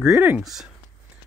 Greetings.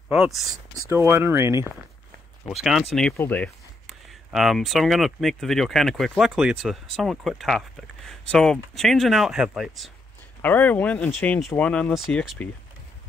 Well, it's still wet and rainy. Wisconsin April day. Um, so I'm going to make the video kind of quick. Luckily, it's a somewhat quick topic. So, changing out headlights. I already went and changed one on the EXP.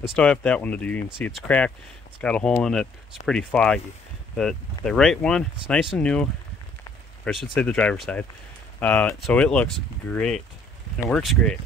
I still have that one to do. You can see it's cracked. It's got a hole in it. It's pretty foggy. But the right one, it's nice and new. Or I should say the driver's side. Uh, so it looks great. It works great.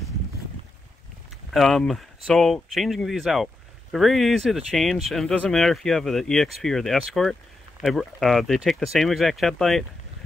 Um, so changing these out. They're very easy to change, and it doesn't matter if you have the EXP or the Escort. I, uh, they take the same exact headlight.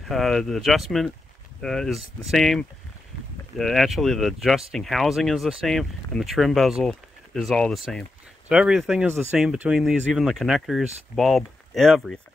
Uh, the adjustment uh, is the same. Uh, actually, the adjusting housing is the same, and the trim bezel is all the same. So everything is the same between these, even the connectors, bulb, everything.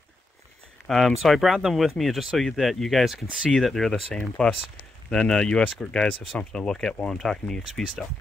Um, so I brought them with me just so you, that you guys can see that they're the same. Plus, then uh, you Escort guys have something to look at while I'm talking EXP stuff.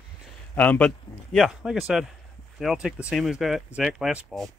Um, but yeah, like I said, they all take the same exact, glass bulb.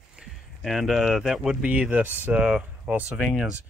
And uh, that would be this, uh, well, Sylvania's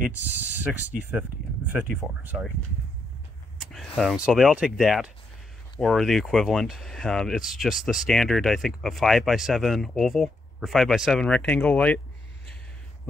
860 54, sorry. Um, so they all take that or the equivalent. Um, it's just the standard, I think, a 5 by 7 oval or 5 by 7 rectangle light.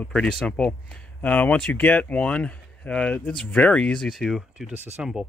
Pretty simple. Uh, once you get one, uh, it's very easy to, to disassemble.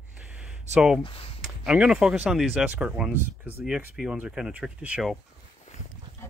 So I'm going to focus on these Escort ones because the EXP ones are kind of tricky to show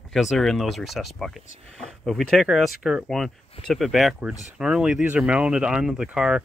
because they're in those recessed buckets. But if we take our Escort one, tip it backwards, normally these are mounted onto the car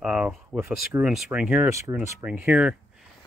uh, with a screw and spring here, a screw and a spring here,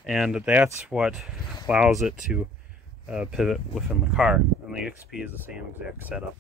and that's what allows it to uh, pivot within the car. And the EXP is the same exact setup.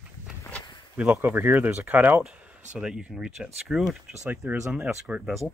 We look over here, there's a cutout so that you can reach that screw, just like there is on the Escort bezel.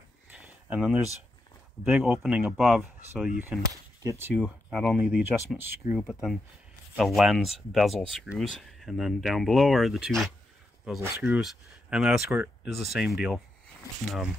And then there's big opening above so you can get to not only the adjustment screw but then the lens bezel screws. And then down below are the two bezel screws. And the escort is the same deal. Um,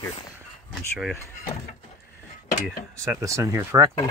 here let me show you. You set this in here correctly.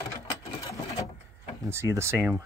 You can see the same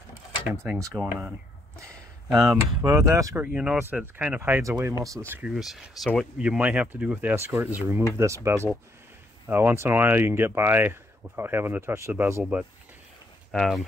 same things going on here um, well, with the Escort, you notice that it kind of hides away most of the screws. So what you might have to do with the Escort is remove this bezel. Uh, once in a while, you can get by without having to touch the bezel, but um,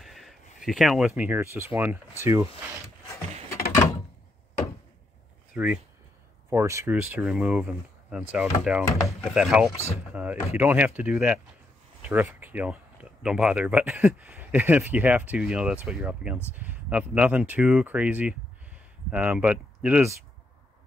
if you count with me here, it's just one, two, three, four screws to remove, and then it's out and down. If that helps, uh, if you don't have to do that, terrific. You know, don't bother. But if you have to, you know, that's what you're up against. Nothing, nothing too crazy, um, but it is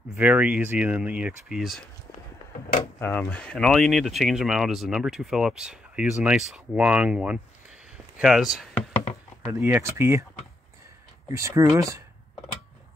very easy in the EXPs. Um, and all you need to change them out is the number two Phillips. I use a nice long one because for the EXP, your screws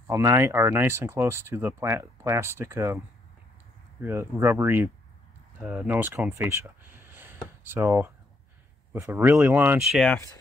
all are nice and close to the pla plastic uh, rubbery uh, nose cone fascia. So with a really long shaft,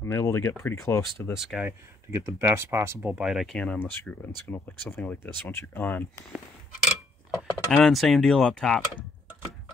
I'm able to get pretty close to this guy get the best possible bite I can on the screw. And it's going to look something like this once you're on. And then same deal up top.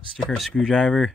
Stick our screwdriver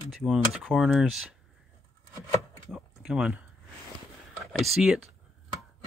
into one of those corners. Oh, come on. I see it.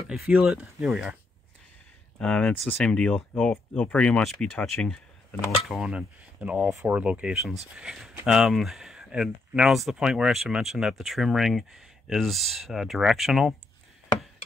I feel it. There we are. Uh, it's the same deal. It'll, it'll pretty much be touching the nose cone and in all four locations. Um, and now is the point where I should mention that the trim ring is uh, directional.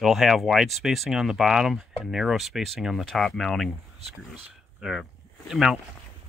It'll have wide spacing on the bottom and narrow spacing on the top mounting screws, or mount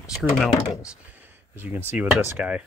screw mount holes. As you can see with this guy,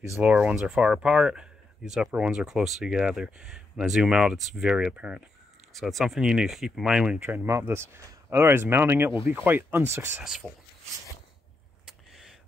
these lower ones are far apart, these upper ones are close together. When I zoom out, it's very apparent. So it's something you need to keep in mind when you're trying to mount this. Otherwise, mounting it will be quite unsuccessful.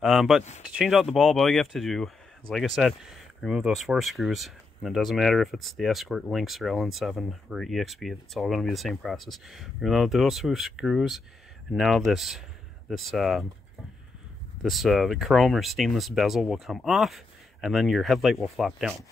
Um, but to change out the ball, all you have to do is, like I said, remove those four screws and it doesn't matter if it's the Escort Lynx or LN7 or EXP, it's all going to be the same process. Remove those two screws, and now this this uh, this uh, chrome or stainless bezel will come off, and then your headlight will flop down.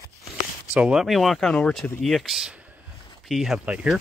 So let me walk on over to the EXP headlight here.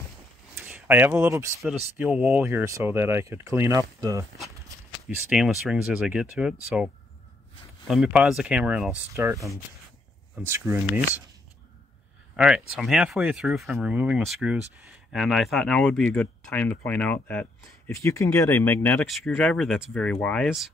I have a little bit of steel wool here so that I could clean up the these stainless rings as I get to it. So let me pause the camera and I'll start un unscrewing these. All right, so I'm halfway through from removing the screws, and I thought now would be a good time to point out that if you can get a magnetic screwdriver, that's very wise.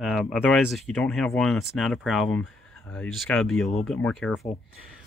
Um, otherwise, if you don't have one, that's not a problem. Uh, you just got to be a little bit more careful.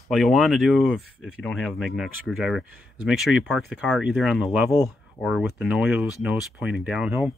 What you'll want to do if, if you don't have a magnetic screwdriver is make sure you park the car either on the level or with the nose, nose pointing downhill.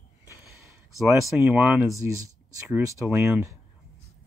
Because the last thing you want is these screws to land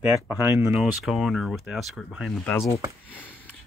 back behind the nose cone or with the escort behind the bezel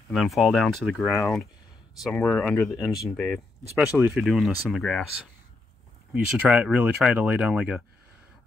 and then fall down to the ground somewhere under the engine bay, especially if you're doing this in the grass. You should try really try to lay down like a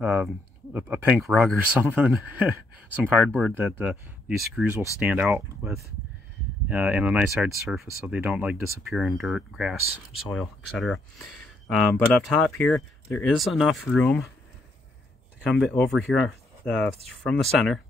um, a, pink rug or something, some cardboard that uh, these screws will stand out with, uh, and a nice hard surface so they don't like disappear in dirt, grass, soil, etc. Um, but up top here, there is enough room to come over here uh, from the center.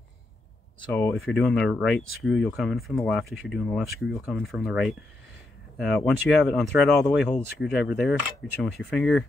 So if you're doing the right screw, you'll come in from the left. If you're doing the left screw, you'll come in from the right. Uh, once you have it on thread all the way, hold the screwdriver there, reach in with your finger,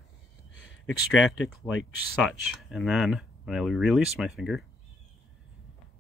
extract it like such. And then when I release my finger,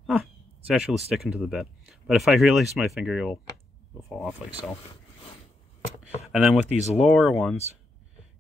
ah, it's actually sticking to the bit. But if I release my finger, it'll, it'll fall off like so. And then with these lower ones,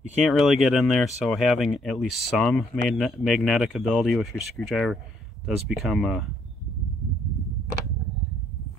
you can't really get in there, so having at least some magnetic ability with your screwdriver does become uh,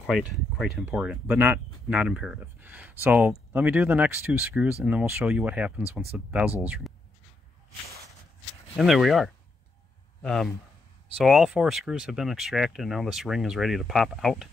quite quite important, but not not imperative. So let me do the next two screws, and then we'll show you what happens once the bezel's removed. and there we are. Um, so all four screws have been extracted. Now this ring is ready to pop out.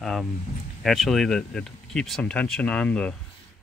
Um, actually, it keeps some tension on the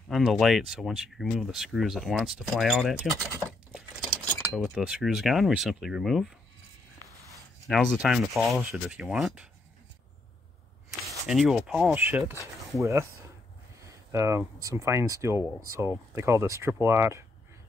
on the light, so once you remove the screws, it wants to fly out at you. So with the screws gone, we simply remove. Now's the time to polish it if you want. And you will polish it with uh, some fine steel wool. So they call this triple aught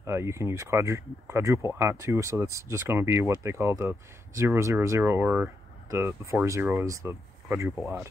uh, you can use quadru quadruple aught too, so that's just going to be what they call the 000 or the, the 40 is the quadruple aught.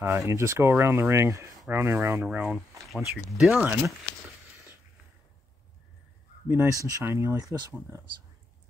Uh, you just go around the ring, round and round and round. Once you're done, be nice and shiny like this one is,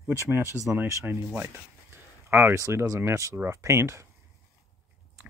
which matches the nice shiny light. Obviously, doesn't match the rough paint,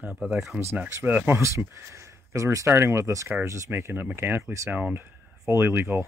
uh, but that comes next. But most, because we're starting with this car, is just making it mechanically sound, fully legal,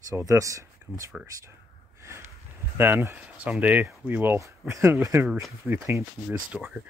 so this comes first. Then someday we will repaint and restore.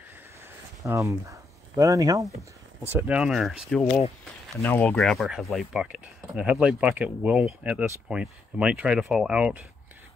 Um, but anyhow, we'll set down our steel wool and now we'll grab our headlight bucket. The headlight bucket will, at this point, it might try to fall out.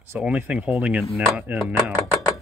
So the only thing holding it now, in now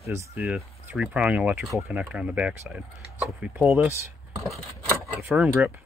is the three-prong electrical connector on the backside. So if we pull this, a firm grip,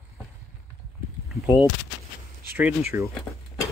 and pull straight and true, it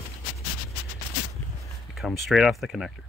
comes straight off the connector.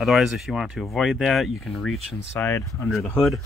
Otherwise, if you want to avoid that, you can reach inside under the hood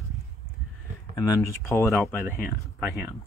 and then just pull it out by the hand by hand.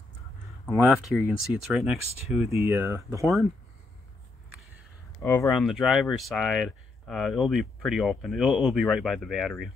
On the left here, you can see it's right next to the uh, the horn. Over on the driver's side, uh, it'll be pretty open. It'll, it'll, be right by the battery.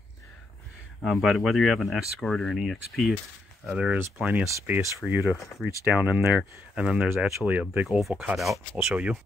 Um, but whether you have an Escort or an EXP, uh, there is plenty of space for you to reach down in there. And then there's actually a big oval cutout. I'll show you.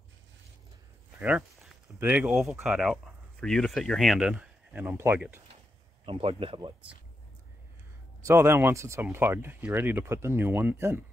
There a big oval cutout for you to fit your hand in and unplug it. Unplug the headlights. So then once it's unplugged, you're ready to put the new one in.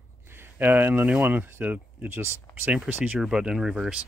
Uh, and the new one, uh, just same procedure but in reverse.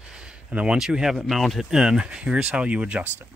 And then once you have it mounted in, here's how you adjust it.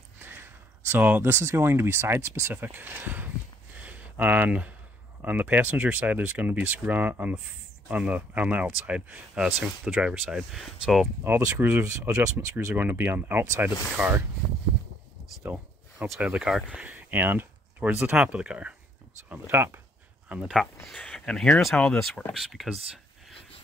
So this is going to be side specific. On on the passenger side, there's going to be screw on, on the on the on the outside, uh, same with the driver's side. So all the screws, adjustment screws are going to be on the outside of the car, still outside of the car, and towards the top of the car. So on the top, on the top. And here's how this works, because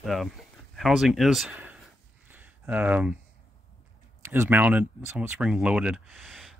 the housing is um, is mounted, somewhat spring loaded.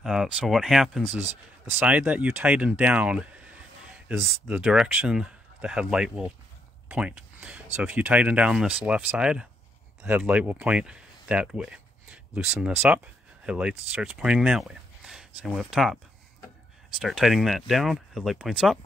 Uh, so what happens is the side that you tighten down is the direction the headlight will point. So if you tighten down this left side, the headlight will point that way. Loosen this up, headlight starts pointing that way. Same way up top. Start tightening that down, headlight points up,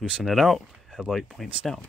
loosen it out, headlight points down.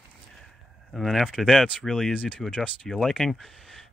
And then after that, it's really easy to adjust to your liking.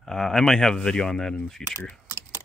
Uh, I might have a video on that in the future,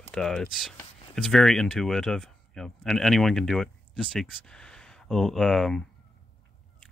but uh, it's it's very intuitive, you know, and anyone can do it. it just takes a little, um,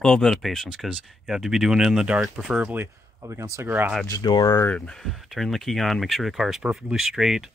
a little bit of patience because you have to be doing it in the dark, preferably up against the garage door and turn the key on, make sure the car is perfectly straight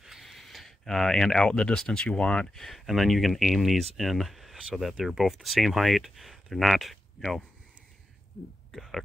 uh, and out the distance you want. And then you can aim these in so that they're both the same height. They're not, you know,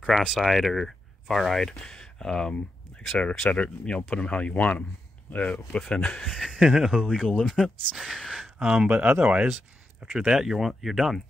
cross-eyed or far-eyed, um, et cetera, et cetera. You know, put them how you want them uh, within legal limits. Um, but otherwise, after that, you're you're done.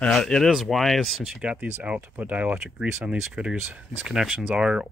Uh, it is wise since you got these out to put dielectric grease on these critters. These connections are,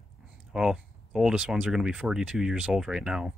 well, the oldest ones are going to be 42 years old right now.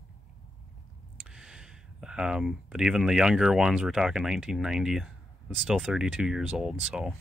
Um, but even the younger ones, we're talking 1990, it's still 32 years old. So,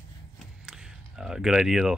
uh, good idea to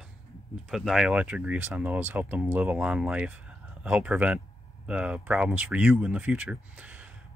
put dielectric grease on those, help them live a long life, help prevent uh, problems for you in the future.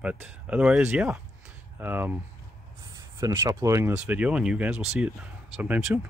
But otherwise, yeah. Um, finish uploading this video and you guys will see it sometime soon.